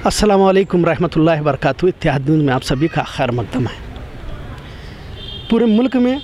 अस्सलाम वालेकुम रहमतुल्लाहि वरकatuh इत्यादि में आप सभी का खैर मकदम है। पूरे मुल्क में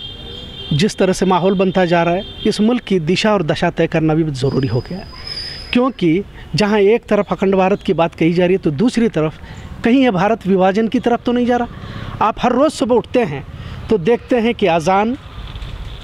जिस तरह से माहौल बनता जा रहा है, इस मुल्क की दिशा और दशा तय करना भी ज़रूरी हो गया है। क्योंकि जहाँ एक तरफ़ अखंड भारत की बात कही जा रही है तो दूसरी तरफ़ कहीं ये भारत विभाजन की तरफ़ तो नहीं जा रहा। आप हर रोज़ सुबह उठते हैं तो देखते हैं कि अजान,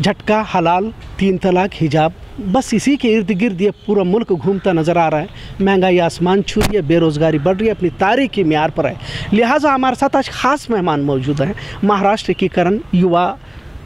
झटका, हलाल, तीन तलाक, हिजाब बस इसी के इर्द गिर्द ये पूरा मुल्क घूमता नज़र आ रहा है। महँगाई आसमान छू रही है, बेरोज़गारी बढ़ रही है, अपनी तारीख की म्यार पर है। लिहाजा हमारे साथ आज ख़ास मेहमान मौजूद हैं। महाराष्ट्र की करण युवा,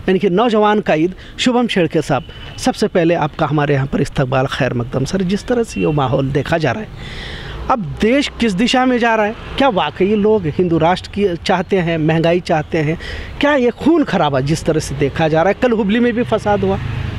यानी कि नौजवान कायद शुभम शेड़के साहब। सबसे पहले आपका हमारे यहाँ पर इस्तबाल खैर मकदम। सर, जिस तरह से ये माहौल देखा जा रहा है, अब देश किस दिशा में जा रहा है? क्या वाकई लोग हिंदू राष्ट्र की चाहते हैं, महँगाई चाहते हैं? क्या ये खून खराबा जिस तरह से देखा जा रहा है? कल हुबली में भी फसाद हुआ।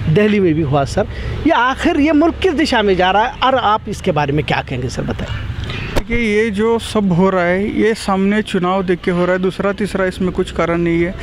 दिल्ली में भी हुआ, सर। ये आखिर ये मुल्क किस दिशा में जा रहा है? और आप इसके बारे में क्या कहेंगे, सर, बताएँ। देखिए, ये जो सब हो रहा है, ये सामने चुनाव देख के हो रहा है, दूसरा तीसरा इसमें कुछ कारण नहीं है।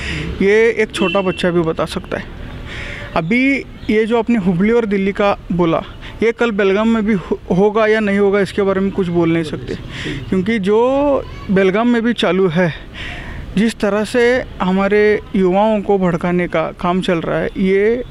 ये एक छोटा बच्चा भी बता सकता है। अभी ये जो अपने हुबली और दिल्ली का बोला, ये कल बेलगाम में भी होगा या नहीं होगा, इसके बारे में कुछ बोल नहीं सकते। क्योंकि जो बेलगाम में भी चालू है, जिस तरह से हमारे युवाओं को भड़काने का काम चल रहा है, ये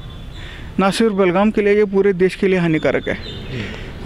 ना सिर्फ़ बेलगाम के लिए, ये पूरे देश के लिए हानिकारक है।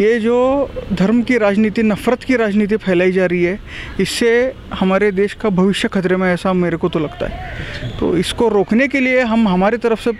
ये जो धर्म की राजनीति, नफ़रत की राजनीति फैलाई जा रही है, इससे हमारे देश का भविष्य खतरे में ऐसा मेरे को तो लगता है। तो इसको रोकने के लिए हम हमारी तरफ़ से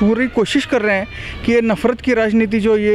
पूरी कोशिश कर रहे हैं कि ये नफ़रत की राजनीति जो ये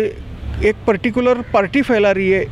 एक पर्टिकुलर पार्टी फैला रही है,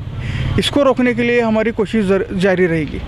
इसको रोकने के लिए हमारी कोशिश जारी रहेगी।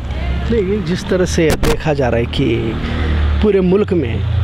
नहीं जिस तरह से देखा जा रहा है कि पूरे मुल्क में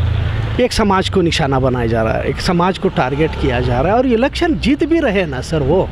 एक समाज को निशाना बनाया जा रहा है, एक समाज को टारगेट किया जा रहा है और इलेक्शन जीत भी रहे ना सर वो।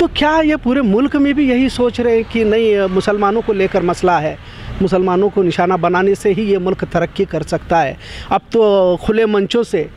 तो क्या ये पूरे मुल्क में भी यही सोच रहे हैं कि नहीं मुसलमानों को लेकर मसला है? मुसलमानों को निशाना बनाने से ही ये मुल्क तरक्की कर सकता है। अब तो खुले मंचों से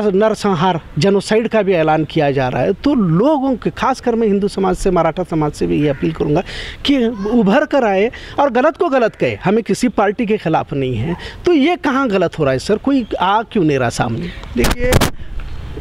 नरसंहार जनोसाइड का भी ऐलान किया जा रहा है। तो लोगों के, खासकर मैं हिंदू समाज से, मराठा समाज से भी ये अपील करूँगा कि उभर कर आए और गलत को गलत कहे। हमें किसी पार्टी के खिलाफ नहीं है। तो ये कहाँ गलत हो रहा है, सर? कोई आ क्यों नहीं रहा सामने? देखिए,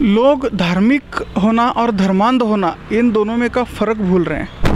लोग धार्मिक होना और धर्मांध होना, इन दोनों में का फ़र्क भूल रहे हैं।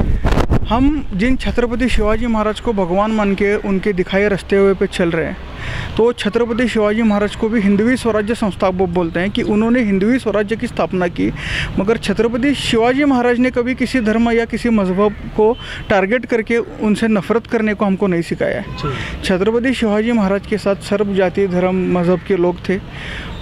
हम जिन छत्रपति शिवाजी महाराज को भगवान मान के उनके दिखाए रस्ते हुए पे चल रहे हैं तो छत्रपति शिवाजी महाराज को भी हिंदवी स्वराज्य संस्थापक बोलते हैं कि उन्होंने हिंदवी स्वराज्य की स्थापना की। मगर छत्रपति शिवाजी महाराज ने कभी किसी धर्म या किसी मज़हब को टारगेट करके उनसे नफरत करने को हमको नहीं सिखाया है। छत्रपति शिवाजी महाराज के साथ सर्व जाति धर्म मज़हब के लोग थे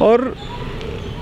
और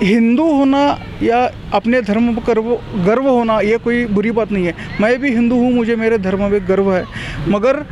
हिंदू होना या अपने धर्म पर गर्व होना ये कोई बुरी बात नहीं है। मैं भी हिंदू हूँ मुझे मेरे धर्म में गर्व है। मगर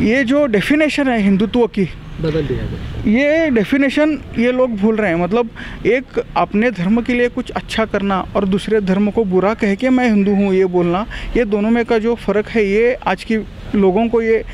ये जो डेफिनेशन है हिंदुत्व की बदल दिया गया ये डेफिनेशन ये लोग भूल रहे हैं। मतलब एक अपने धर्म के लिए कुछ अच्छा करना और दूसरे धर्म को बुरा कह के मैं हिंदू हूँ ये बोलना ये दोनों में का जो फ़र्क है ये आज की लोगों को ये आ,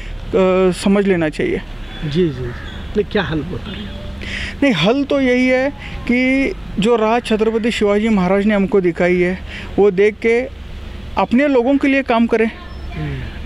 समझ लेना चाहिए। जी जी। नहीं क्या हल होता है? नहीं, हल तो यही है कि जो राह छत्रपति शिवाजी महाराज ने हमको दिखाई है, वो देख के अपने लोगों के लिए काम करें।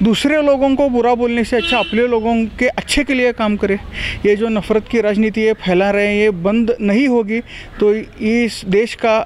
दूसरे लोगों को बुरा बोलने से अच्छा अपने लोगों के अच्छे के लिए काम करें। ये जो नफ़रत की राजनीति ये फैला रहे हैं, ये बंद नहीं होगी तो इस देश का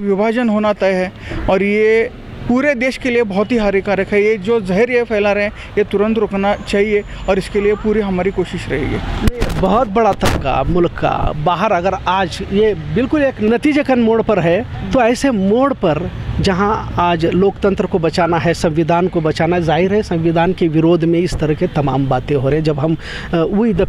विभाजन होना तय है और ये पूरे देश के लिए बहुत ही हानिकारक है। ये जो जहर ये फैला रहे हैं, ये तुरंत रुकना चाहिए और इसके लिए पूरी हमारी कोशिश रहेगी। बहुत बड़ा तबका मुल्क का। बाहर अगर आज ये बिल्कुल एक नतीजे कन मोड़ पर है तो ऐसे मोड़ पर जहाँ आज लोकतंत्र को बचाना है, संविधान को बचाना ज़ाहिर है संविधान के विरोध में इस तरह के तमाम बातें हो रहे हैं। जब हम we the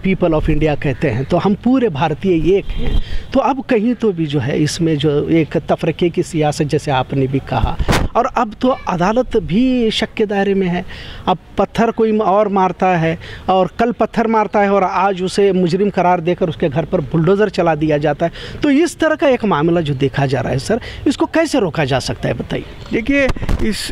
people of India कहते हैं तो हम पूरे भारतीय एक हैं। तो अब कहीं तो भी जो है, इसमें जो एक तफरके की सियासत, जैसे आपने भी कहा और अब तो अदालत भी शक के दायरे में है। अब पत्थर कोई और मारता है और कल पत्थर मारता है और आज उसे मुजरिम करार देकर उसके घर पर बुलडोज़र चला दिया जाता है। तो इस तरह का एक मामला जो देखा जा रहा है सर, इसको कैसे रोका जा सकता है, बताइए। देखिए, इस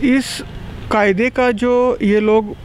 इस कायदे का जो ये लोग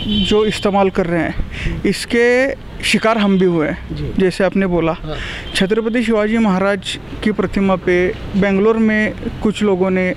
जो इस्तेमाल कर रहे हैं, इसके शिकार हम भी हुए हैं जैसे आपने बोला। हाँ। छत्रपति शिवाजी महाराज की प्रतिमा पे बेंगलोर में कुछ लोगों ने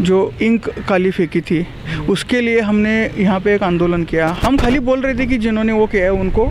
जो इंक काली फेंकी थी हम्म। उसके लिए हमने यहाँ पे एक आंदोलन किया। हम खाली बोल रहे थे कि जिन्होंने वो किया है उनको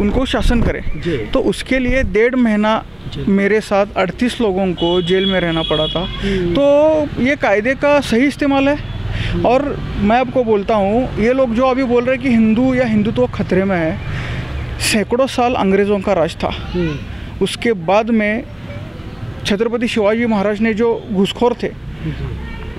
उनको शासन करें। तो उसके लिए डेढ़ महीना मेरे साथ अड़तीस लोगों को जेल में रहना पड़ा था। हम्म। तो ये कायदे का सही इस्तेमाल है। और मैं आपको बोलता हूँ ये लोग जो अभी बोल रहे हैं कि हिंदू या हिंदुत्व तो खतरे में है सैकड़ों साल अंग्रेज़ों का राज था। उसके बाद में छत्रपति शिवाजी महाराज ने जो घुसखोर थे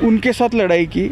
उनके साथ लड़ाई की।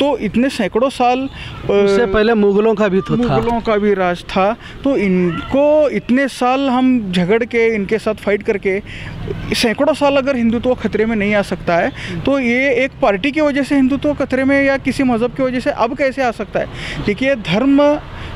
तो, इतने सैकड़ों साल उससे पहले मुगलों का भी तो था। मुगलों का भी राज था। तो इनको इतने साल हम झगड़ के इनके साथ फाइट करके सैकड़ों साल अगर हिंदुत्व खतरे में नहीं आ सकता है तो ये एक पार्टी की वजह से हिंदुत्व खतरे में या किसी मज़हब की वजह से अब कैसे आ सकता है? देखिए धर्म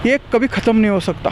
ये कभी ख़त्म नहीं हो सकता।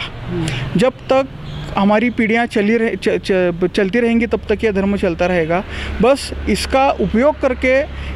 जब तक हमारी पीढ़ियाँ चली रहे च, च, चलती रहेंगी तब तक ये धर्म चलता रहेगा। बस इसका उपयोग करके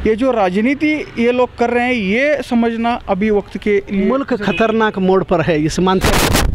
ये जो राजनीति ये लोग कर रहे हैं ये समझना अभी वक्त के लिए मुल्क खतरनाक मोड़ पर है इस मानते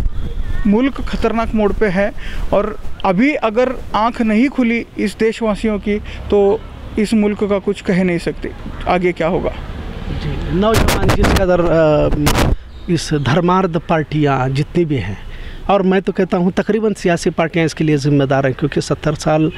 मुल्क खतरनाक मोड़ पे है और अभी अगर आँख नहीं खुली इस देशवासियों की तो इस मुल्क का कुछ कह नहीं सकते। आगे क्या होगा? जी नौजवान जिस कदर इस धर्मार्ध पार्टियाँ जितनी भी हैं और मैं तो कहता हूँ, तकरीबन सियासी पार्टियाँ इसके लिए ज़िम्मेदार हैं, क्योंकि सत्तर साल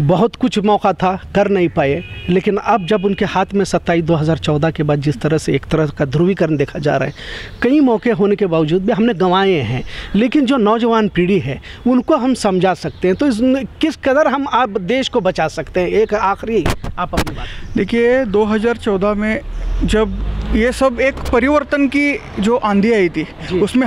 बहुत कुछ मौका था, कर नहीं पाए। लेकिन अब जब उनके हाथ में सत्ताईस 2014 के बाद जिस तरह से एक तरह का ध्रुवीकरण देखा जा रहा है, कई मौके होने के बावजूद भी हमने गंवाए हैं। लेकिन जो नौजवान पीढ़ी है, उनको हम समझा सकते हैं। तो इस किस कदर हम आप देश को बचा सकते हैं? एक आखिरी आप अपनी बात। देखिए 2014 में जब ये सब एक परिवर्तन की जो आंधी आई थी उसमें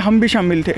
हम भी शामिल थे।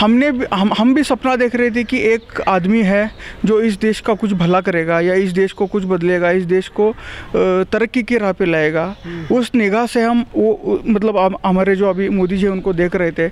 हमने भी हम हम भी सपना देख रहे थे कि एक आदमी है जो इस देश का कुछ भला करेगा या इस देश को कुछ बदलेगा इस देश को तरक्की की राह पे लाएगा। उस निगाह से हम वो मतलब हम- हमारे जो अभी मोदी जी उनको देख रहे थे।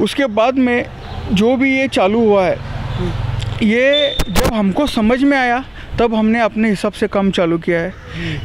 उसके बाद में जो भी ये चालू हुआ है ये जब हमको समझ में आया तब हमने अपने हिसाब से काम चालू किया है।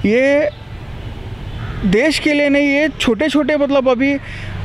ये देश के लिए नहीं ये छोटे छोटे मतलब अभी अ,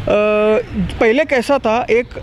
पहले कैसा था एक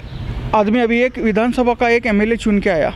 आदमी अभी एक विधानसभा का एक एमएलए चुन के आया।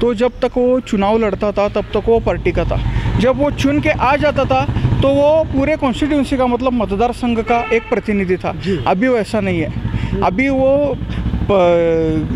तो जब तक वो चुनाव लड़ता था तब तक वो पार्टी का था। जब वो चुन के आ जाता था तो वो पूरे कॉन्स्टिट्यूंसी का मतलब मतदार संघ का एक प्रतिनिधि था। जी। अभी वैसा नहीं है। अभी वो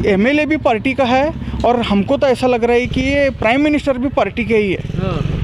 एमएलए भी पार्टी का है और हमको तो ऐसा लग रहा है कि ये प्राइम मिनिस्टर भी पार्टी के ही। है।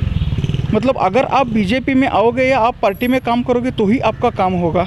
मतलब अगर आप बीजेपी में आओगे या आप पार्टी में काम करोगे तो ही आपका काम होगा।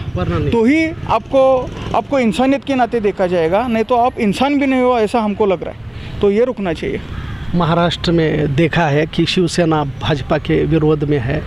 तो ही आपको आपको इंसानियत के नाते देखा जाएगा नहीं तो आप इंसान भी नहीं हो ऐसा हमको लग रहा है। तो ये रुकना चाहिए। महाराष्ट्र में देखा है कि शिवसेना भाजपा के विरोध में है।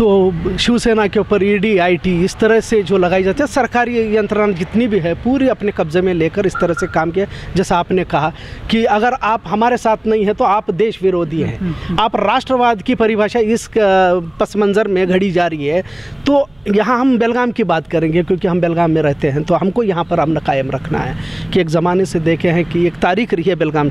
तो शिवसेना के ऊपर ईडी आईटी इस तरह से जो लगाई जाती है सरकारी यंत्रणा जितनी भी है पूरी अपने कब्जे में लेकर इस तरह से काम किया जैसा आपने कहा कि अगर आप हमारे साथ नहीं हैं तो आप देश विरोधी हैं। आप राष्ट्रवाद की परिभाषा इस पस मंज़र में घड़ी जा रही है तो यहाँ हम बेलगाम की बात करेंगे क्योंकि हम बेलगाम में रहते हैं तो हमको यहाँ पर अमन कायम रखना है कि एक ज़माने से देखे हैं कि एक तारीख रही है बेलगाम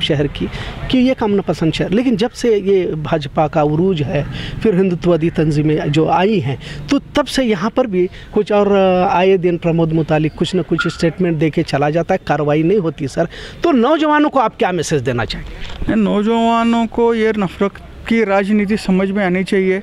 शहर की कि ये एक अमन पसंद शहर। लेकिन जब से ये भाजपा का उरूज है फिर हिंदुत्ववादी तंजीमें जो आई हैं तो तब से यहाँ पर भी कुछ और आए दिन प्रमोद मुतालिक कुछ ना कुछ स्टेटमेंट दे के चला जाता है कार्रवाई नहीं होती सर। तो नौजवानों को आप क्या मैसेज देना चाहिए नौजवानों को ये नफरत की राजनीति समझ में आनी चाहिए।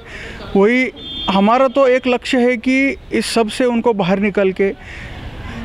वही हमारा तो एक लक्ष्य है कि इस सबसे उनको बाहर निकल के।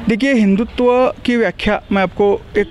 देखिए हिंदुत्व की व्याख्या मैं आपको एक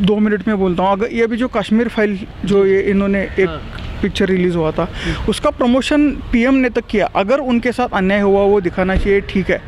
दो मिनट में बोलता हूँ। अगर ये भी जो कश्मीर फ़ाइल जो ये इन्होंने एक पिक्चर रिलीज़ हुआ था। उसका प्रमोशन पीएम ने तक किया। अगर उनके साथ अन्याय हुआ वो दिखाना चाहिए ठीक है।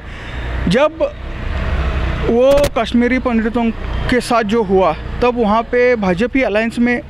जब वो कश्मीरी पंडितों के साथ जो हुआ तब वहाँ पे भाजपा अलायंस में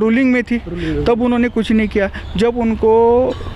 रूलिंग में थी। तब उन्होंने कुछ नहीं किया। जब उनको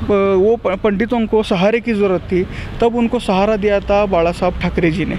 वो पंडितों को सहारे की ज़रूरत थी तब उनको सहारा दिया था बाला साहब ठाकरे जी ने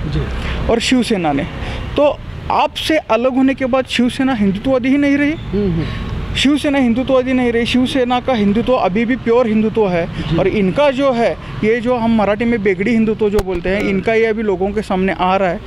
और शिवसेना ने। तो आपसे अलग होने के बाद शिवसेना हिंदुत्ववादी ही नहीं रही। शिवसेना हिंदुत्ववादी नहीं रही शिवसेना का हिंदुत्व अभी भी प्योर हिंदुत्व है। और इनका जो है ये जो हम मराठी में बेगड़ी हिंदुत्व जो बोलते हैं। इनका ये अभी लोगों के सामने आ रहा है।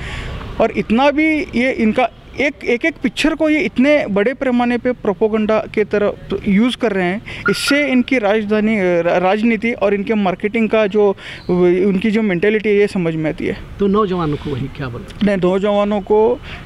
और इतना भी ये इनका एक एक एक पिक्चर को ये इतने बड़े पैमाने पे प्रोपोगंडा के तरह यूज़ कर रहे हैं इससे इनकी राजधानी राजनीति और इनके मार्केटिंग का जो उनकी जो मेंटेलिटी है ये समझ में आती है। तो नौजवानों को वही क्या बोलते नहीं नौजवानों को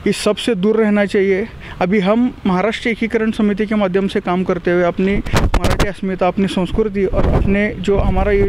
इस सबसे दूर रहना चाहिए। अभी हम महाराष्ट्र एकीकरण समिति के माध्यम से काम करते हुए अपनी मराठी अस्मिता अपनी संस्कृति और अपने जो हमारा ये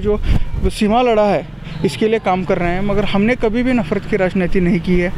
जो सीमा लड़ा है, इसके लिए काम कर रहे हैं, मगर हमने कभी भी नफरत की राजनीति नहीं की है।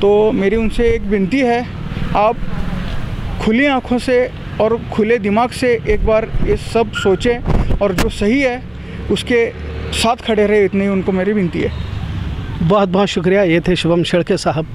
तो मेरी उनसे एक विनती है, आप खुली आँखों से और खुले दिमाग से एक बार ये सब सोचें, और जो सही है, उसके साथ खड़े रहे, इतनी उनको मेरी विनती है। बहुत बहुत शुक्रिया, ये थे शुभम शेड़के साहब,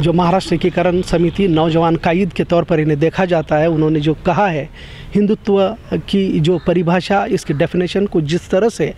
जो महाराष्ट्र एकीकरण समिति नौजवान कायद के तौर पर इन्हें देखा जाता है। उन्होंने जो कहा है, हिंदुत्व की जो परिभाषा, इसकी डेफिनेशन को जिस तरह से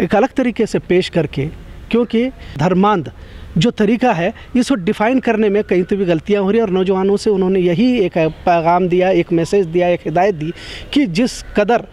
एक अलग तरीके से पेश करके, क्योंकि धर्मांध जो तरीका है, इसको डिफ़ाइन करने में कहीं तो भी गलतियाँ हो रही और नौजवानों से उन्होंने यही एक पैगाम दिया, एक मैसेज दिया, एक हिदायत दी कि जिस कदर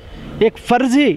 एक फ़र्ज़ी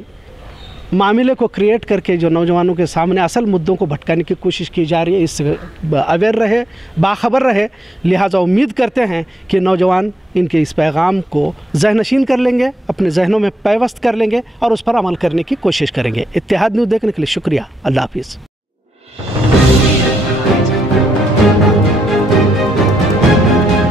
मामले को क्रिएट करके जो नौजवानों के सामने असल मुद्दों को भटकाने की कोशिश की जा रही है इससे अवेयर रहे, बाखबर रहे, लिहाजा उम्मीद करते हैं कि नौजवान इनके इस पैगाम को जहनशीन कर लेंगे, अपने जहनों में पैवस्त कर लेंगे और उस पर अमल करने की कोशिश करेंगे। इतिहाद न्यूज़ देखने के लिए शुक्रिया। अल्लाह हाफिज़।